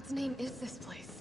God's name is this place?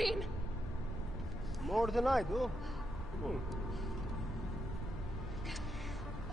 Vaccine! More than I do. Hmm.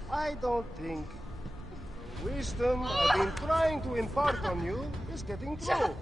I don't think wisdom I've been trying to impart on you is getting through.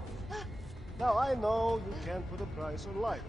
Now I know you can't put a price on life.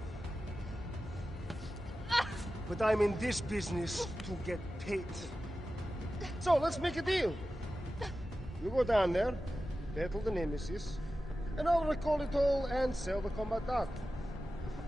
But I'm in this business to get paid. So let's make a deal. You go down there, battle the Nemesis, and I'll recall it all and sell the combat dog.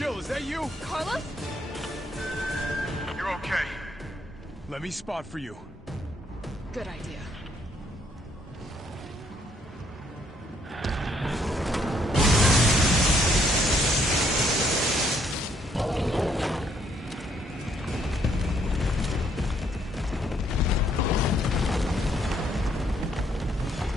Jill, is that you? Carlos? You're okay. Let me spot for you. Good idea.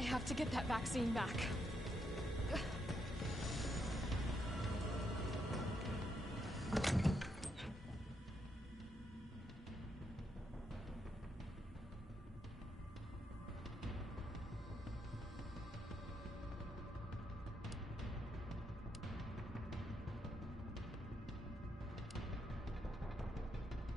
I have to get that vaccine back.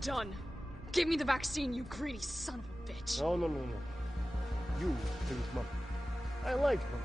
Done. Give me the vaccine, you greedy son of a bitch. No, no, no, no. You think money. I like money.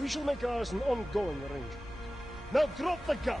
We shall make ours an ongoing arrangement. Now drop the gun!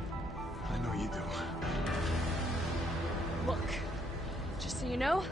I know you do. Look, just so you know,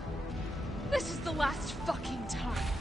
this is the last fucking time.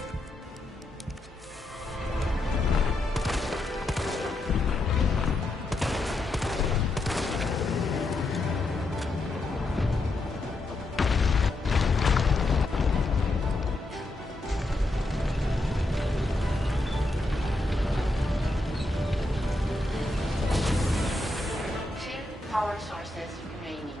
Power sources remaining.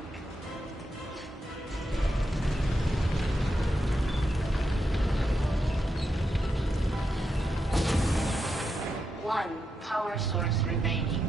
One. Power source remaining.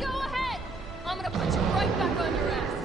Go ahead! I'm gonna put you right back on your ass!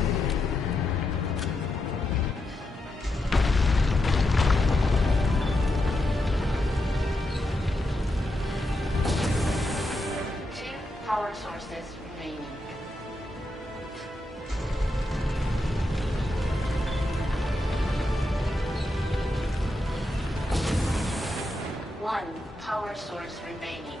Power source remaining.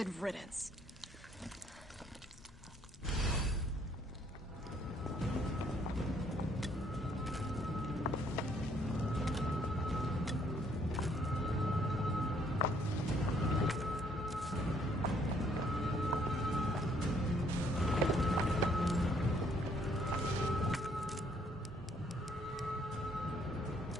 Good riddance.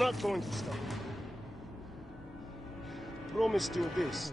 Not going to stop. Promise you this.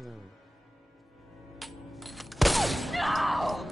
No!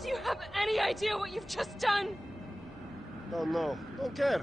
Do you have any idea what you've just done? Oh no, don't care.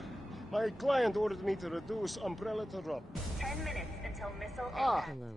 My client ordered me to reduce Umbrella to rub. Ten minutes until missile Ah! hello.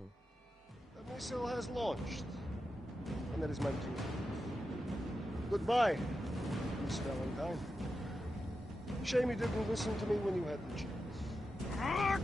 The missile has launched. And that is my cue. Goodbye, Miss Valentine. Shame you didn't listen to me when you had the chance. Not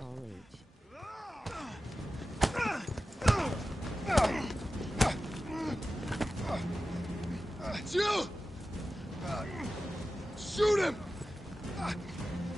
all age. Jill! Shoot him!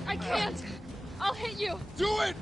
I can't! I'll hit you! Do it!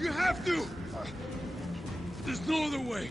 You have to! There's no other way.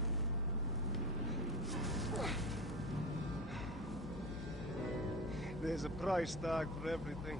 There's a price tag for everything.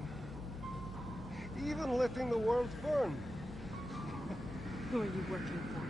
Even letting the world burn. Who are you working for?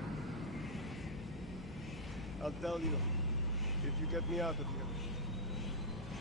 I'll tell you. If you get me out of here.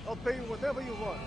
I'll pay you whatever you want.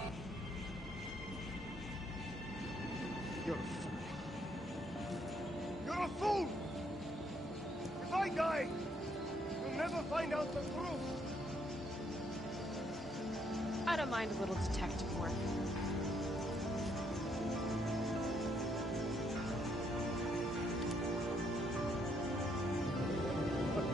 I don't mind a little detective work.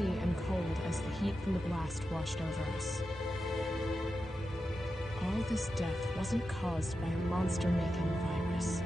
Empty and cold as the heat from the blast washed over us. All this death wasn't caused by a monster making virus.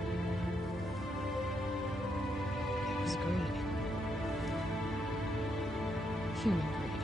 It was greed. Human greed.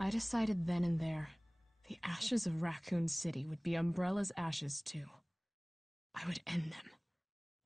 I decided then and there the ashes of Raccoon City would be Umbrella's ashes too. I would end them,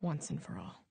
once and for all.